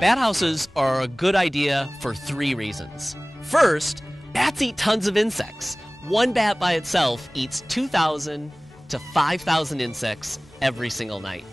Bat houses are a good idea for three reasons. First, bats eat tons of insects. One bat by itself eats 2,000 to 5,000 insects every single night.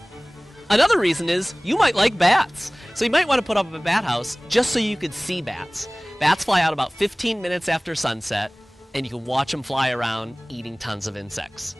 Another reason is you might like bats. So you might want to put up a bat house just so you could see bats. Bats fly out about 15 minutes after sunset, and you can watch them fly around eating tons of insects.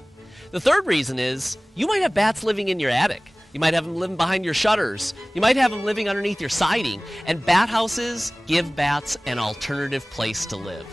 The third reason is you might have bats living in your attic. You might have them living behind your shutters. You might have them living underneath your siding. And bat houses give bats an alternative place to live.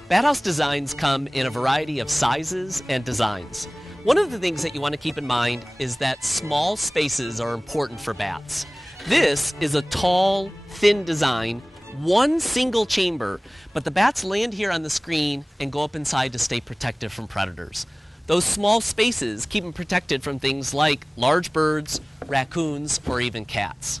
Bat house designs come in a variety of sizes and designs. One of the things that you want to keep in mind is that small spaces are important for bats. This is a tall, thin design, one single chamber, but the bats land here on the screen and go up inside to stay protected from predators. Those small spaces keep them protected from things like large birds, raccoons, or even cats.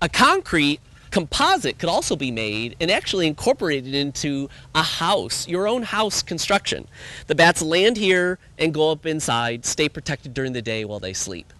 A concrete composite could also be made and actually incorporated into a house, your own house construction. The bats land here and go up inside, stay protected during the day while they sleep.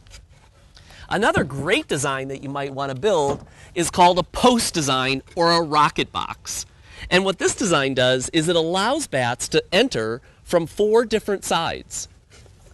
Another great design that you might want to build is called a post design or a rocket box. And what this design does is it allows bats to enter from four different sides.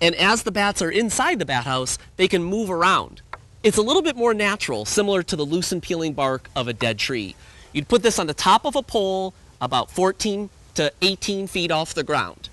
And as the bats are inside the bat house, they can move around. It's a little bit more natural, similar to the loose and peeling bark of a dead tree. You'd put this on the top of a pole about 14 to 18 feet off the ground.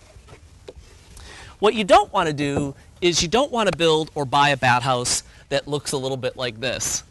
What you don't want to do is you don't want to build or buy a bat house that looks a little bit like this.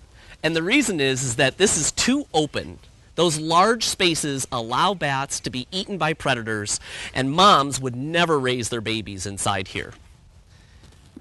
And the reason is, is that this is too open. Those large spaces allow bats to be eaten by predators, and moms would never raise their babies inside here.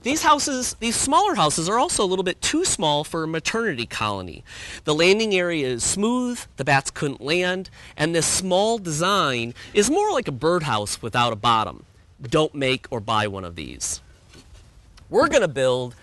These houses, these smaller houses are also a little bit too small for a maternity colony. The landing area is smooth, the bats couldn't land, and this small design is more like a birdhouse without a bottom. Don't make or buy one of these. We're going to build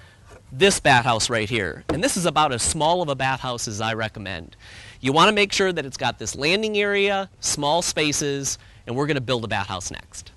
this bat house right here. And this is about as small of a bat house as I recommend. You want to make sure that it's got this landing area, small spaces, and we're going to build a bat house next.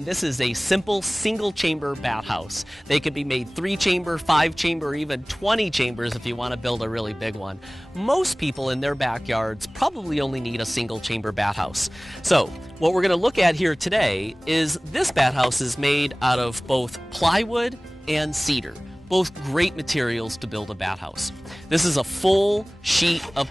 This is a simple single chamber bat house. They could be made three chamber, five chamber, even 20 chambers if you want to build a really big one. Most people in their backyards probably only need a single chamber bat house. So what we're going to look at here today is this bat house is made out of both plywood and cedar both great materials to build a bat house. This is a full sheet of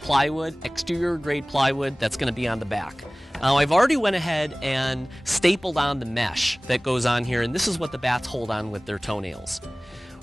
plywood, exterior grade plywood that's going to be on the back. Now I've already went ahead and stapled on the mesh that goes on here and this is what the bats hold on with their toenails.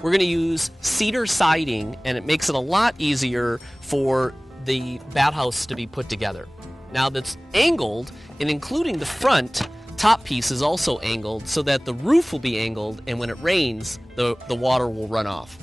We're going to use cedar siding and it makes it a lot easier for the bat house to be put together. Now that's angled and including the front top piece is also angled so that the roof will be angled and when it rains, the, the water will run off.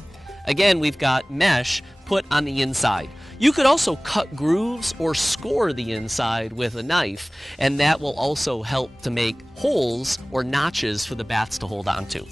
Again, we've got mesh put on the inside. You could also cut grooves or score the inside with a knife, and that will also help to make holes or notches for the bats to hold on to.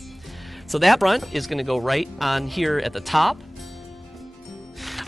So that front is going to go right on here at the top.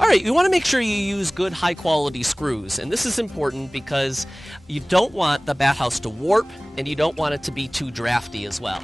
All right, you want to make sure you use good high quality screws. And this is important because you don't want the bat house to warp and you don't want it to be too drafty as well.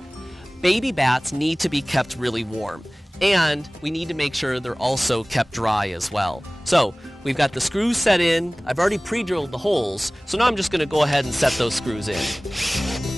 Baby bats need to be kept really warm. And we need to make sure they're also kept dry as well. So we've got the screws set in. I've already pre-drilled the holes. So now I'm just going to go ahead and set those screws in.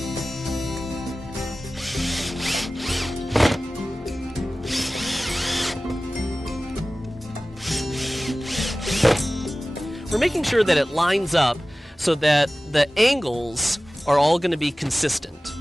Making sure that it lines up so that the angles are all going to be consistent.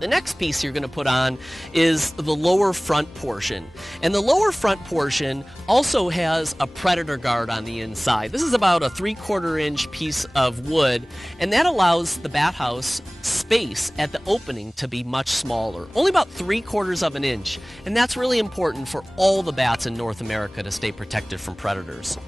The next piece you're going to put on is the lower front portion. And the lower front portion also has a predator guard on the inside. This is about a three quarter inch piece of wood, and that allows the bat house space at the opening to be much smaller, only about three quarters of an inch. And that's really important for all the bats in North America to stay protected from predators.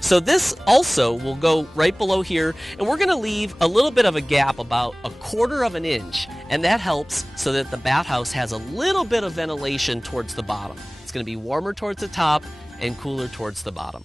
So this also will go right below here, and we're going to leave a little bit of a gap, about a quarter of an inch, and that helps so that the bat house has a little bit of ventilation towards the bottom. Going to be warmer towards the top and cooler towards the bottom.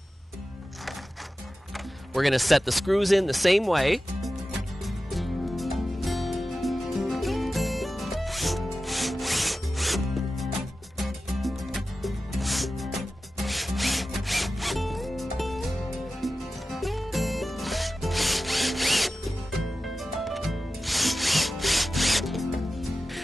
We're going to set the screws in the same way.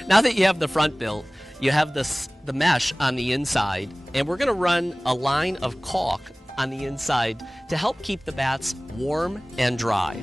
Now that you have the front built, you have this, the mesh on the inside, and we're going to run a line of caulk on the inside to help keep the bats warm and dry.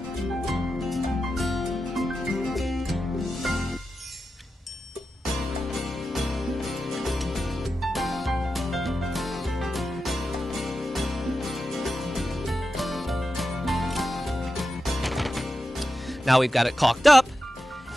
Now we've got it caulked up,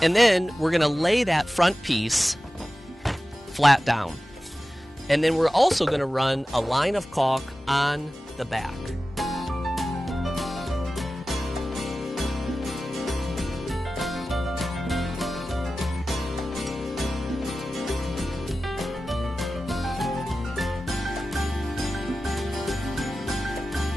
and then we're going to lay that front piece flat down. And then we're also going to run a line of caulk on the back.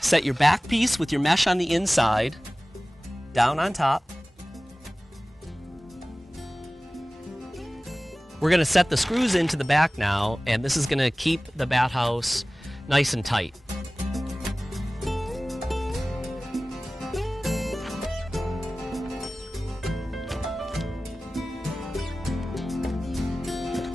Set your back piece with your mesh on the inside, down on top. We're going to set the screws into the back now, and this is going to keep the bat house nice and tight.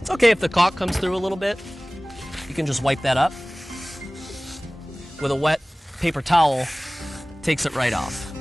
It's okay if the caulk comes through a little bit. You can just wipe that up with a wet paper towel takes it right off.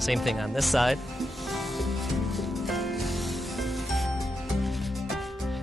Same thing on this side.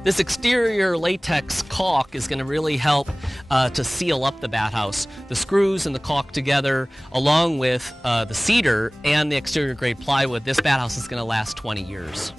This exterior latex caulk is going to really help uh, to seal up the bat house. The screws and the caulk together, along with uh, the cedar and the exterior grade plywood, this bat house is going to last 20 years.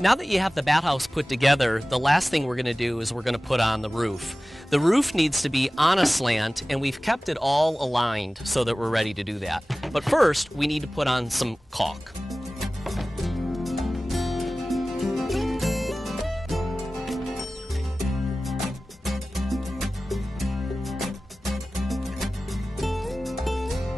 Now that you have the bat house put together, the last thing we're going to do is we're going to put on the roof. The roof needs to be on a slant, and we've kept it all aligned so that we're ready to do that. But first, we need to put on some caulk.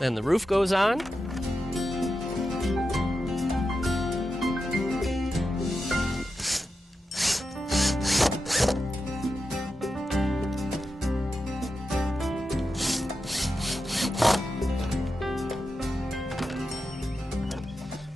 Then the roof goes on.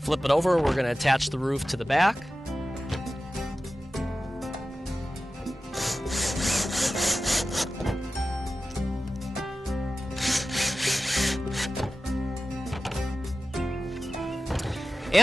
Flip it over, we're going to attach the roof to the back.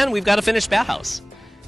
And we've got a finished bat house.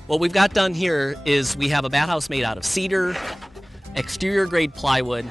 What we've got done here is we have a bat house made out of cedar, exterior grade plywood,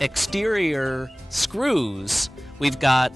exterior screws. We've got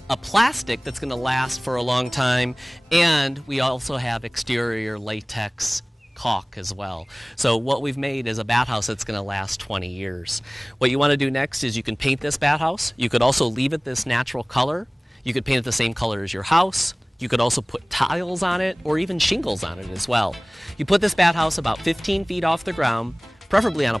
a plastic that's going to last for a long time, and we also have exterior latex caulk as well. So what we've made is a bat house that's going to last 20 years. What you want to do next is you can paint this bat house. You could also leave it this natural color. You could paint it the same color as your house. You could also put tiles on it or even shingles on it as well. You put this bat house about 15 feet off the ground, preferably on a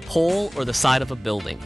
pole or the side of a building.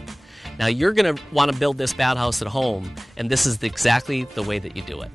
Now you're going to want to build this bat house at home, and this is exactly the way that you do it.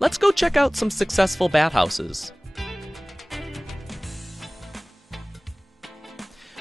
Let's go check out some successful bat houses.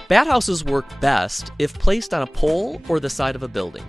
Bat houses work best if placed on a pole or the side of a building.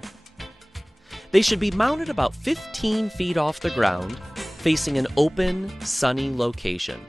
They should be mounted about 15 feet off the ground, facing an open, sunny location.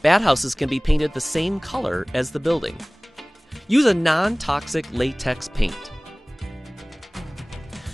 Bat houses can be painted the same color as the building. Use a non toxic latex paint.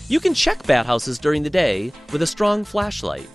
You can check bat houses during the day with a strong flashlight.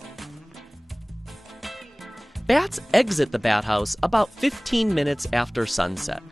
bats exit the bat house about 15 minutes after sunset.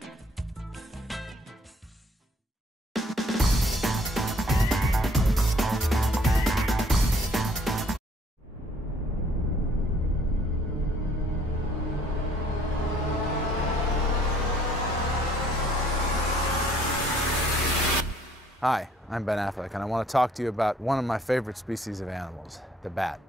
Hi, I'm Ben Affleck, and I want to talk to you about one of my favorite species of animals, the bat.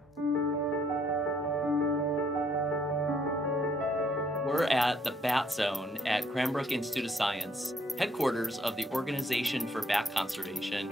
We're at the Bat Zone at Cranbrook Institute of Science, headquarters of the Organization for Bat Conservation.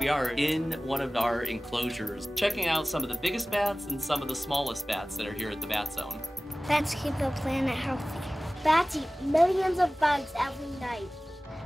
We are in one of our enclosures, checking out some of the biggest bats and some of the smallest bats that are here at the Bat Zone. Bats keep the planet healthy. Bats eat millions of bugs every night.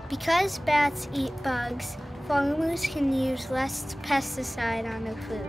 Because bats eat bugs, farmers can use less pesticide on their food.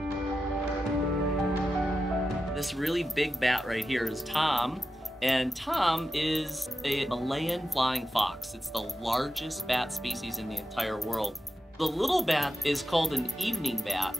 This really big bat right here is Tom, and Tom is a Malayan flying fox. It's the largest bat species in the entire world. The little bat is called an evening bat.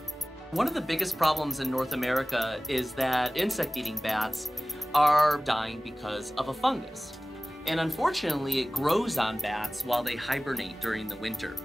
One of the biggest problems in North America is that insect-eating bats are dying because of a fungus. And unfortunately, it grows on bats while they hibernate during the winter.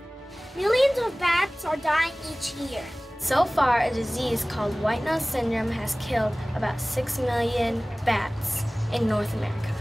Millions of bats are dying each year. So far, a disease called white nose syndrome has killed about 6 million bats in North America.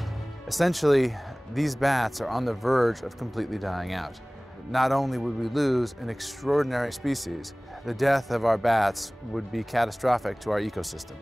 Essentially, these bats are on the verge of completely dying out. Not only would we lose an extraordinary species, the death of our bats would be catastrophic to our ecosystem.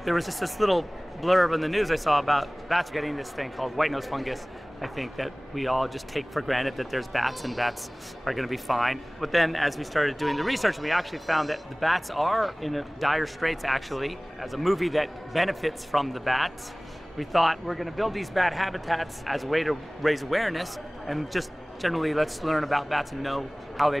There was just this little blurb in the news I saw about bats getting this thing called white nose fungus. I think that we all just take for granted that there's bats and bats are going to be fine. But then as we started doing the research, we actually found that the bats are in dire straits actually. As a movie that benefits from the bats, we thought we're going to build these bat habitats as a way to raise awareness and just generally let's learn about bats and know how they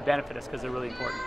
benefit us because they're really important.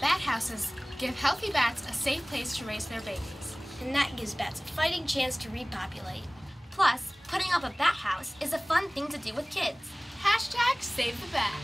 Bat houses give healthy bats a safe place to raise their babies and that gives bats a fighting chance to repopulate. Plus, putting up a bat house is a fun thing to do with kids. Hashtag save the bats.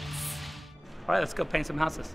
All right, let's go paint some houses.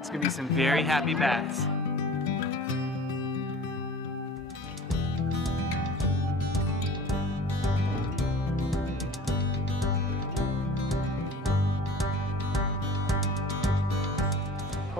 It's gonna be some very happy bats.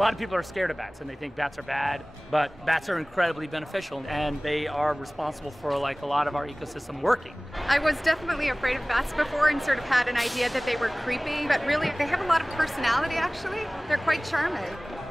Lot of people are scared of bats and they think bats are bad, but bats are incredibly beneficial and they are responsible for like a lot of our ecosystem working. I was definitely afraid of bats before and sort of had an idea that they were creepy, but really they have a lot of personality actually. They're quite charming.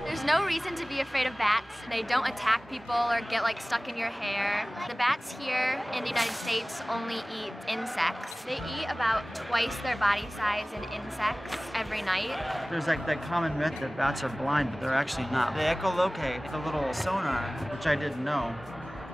There's no reason to be afraid of bats. They don't attack people or get like stuck in your hair. The bats here in the United States only eat insects. They eat about twice their body size in insects every night. There's like that common myth that bats are blind, but they're actually not. They echolocate the little sonar, which I didn't know.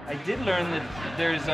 I did learn that there's a,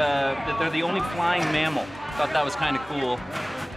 that they're the only flying mammal. Thought that was kind of cool.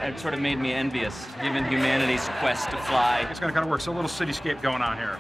It sort of made me envious, given humanity's quest to fly. It's to kind of work. So a little cityscape going on here.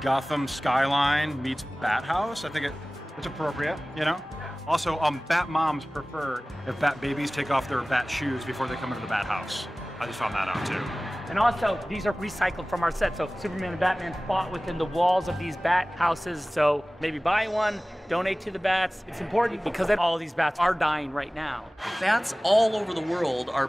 Gotham skyline meets Bat House. I think it, it's appropriate, you know? Also, um, bat moms prefer if bat babies take off their bat shoes before they come into the bat house. I just found that out too. And also, these are recycled from our set. So Superman and Batman fought within the walls of these bat houses. So maybe buy one, donate to the bats. It's important because all these bats are dying right now. Bats all over the world are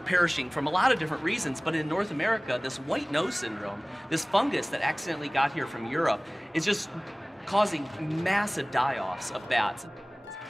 perishing from a lot of different reasons, but in North America, this white nose syndrome, this fungus that accidentally got here from Europe, is just causing massive die-offs of bats.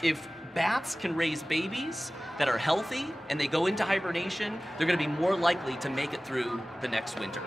If bats can raise babies that are healthy and they go into hibernation, they're going to be more likely to make it through the next winter.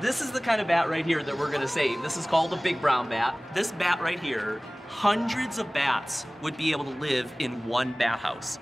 This is the kind of bat right here that we're going to save. This is called the big brown bat. This bat right here, hundreds of bats would be able to live in one bat house.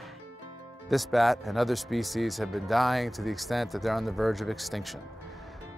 This bat and other species have been dying to the extent that they're on the verge of extinction.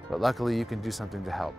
But luckily, you can do something to help.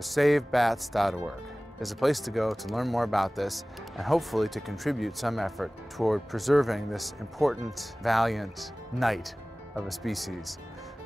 SaveBats.org is a place to go to learn more about this and hopefully to contribute some effort toward preserving this important, valiant knight of a species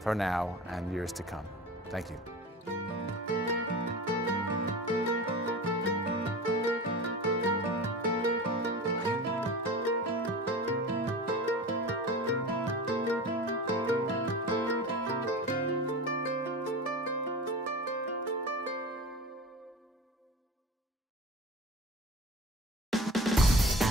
for now and years to come. Thank you.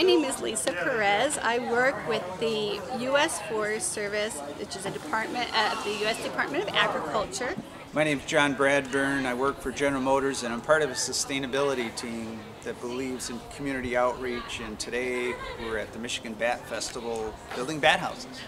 My name is Lisa Perez. I work with the U.S. Forest Service, which is a department of the U.S. Department of Agriculture. My name is John Bradburn. I work for General Motors and I'm part of a sustainability team that believes in community outreach. And today we're at the Michigan Bat Festival building bat houses.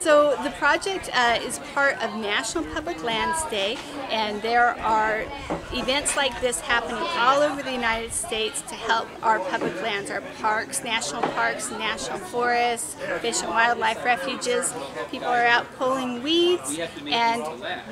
So the project uh, is part of National Public Lands Day, and there are events like this happening all over the United States to help our public lands, our parks, national parks, national forests, fish and wildlife refuges. People are out pulling weeds and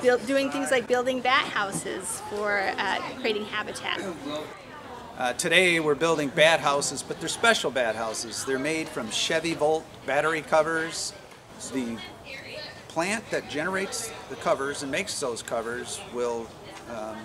build, doing things like building bat houses for uh, creating habitat. Uh, today we're building bat houses, but they're special bat houses. They're made from Chevy Volt battery covers, the plant that generates the covers and makes those covers will um,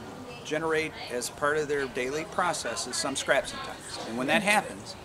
generate as part of their daily processes some scrap sometimes. And when that happens,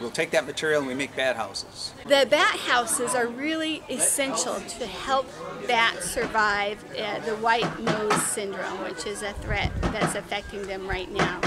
we'll take that material and we make bat houses. The bat houses are really essential to help bats survive uh, the white nose syndrome, which is a threat that's affecting them right now.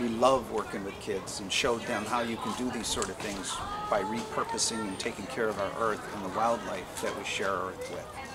We love working with kids and showed them how you can do these sort of things by repurposing and taking care of our earth and the wildlife that we share our earth with.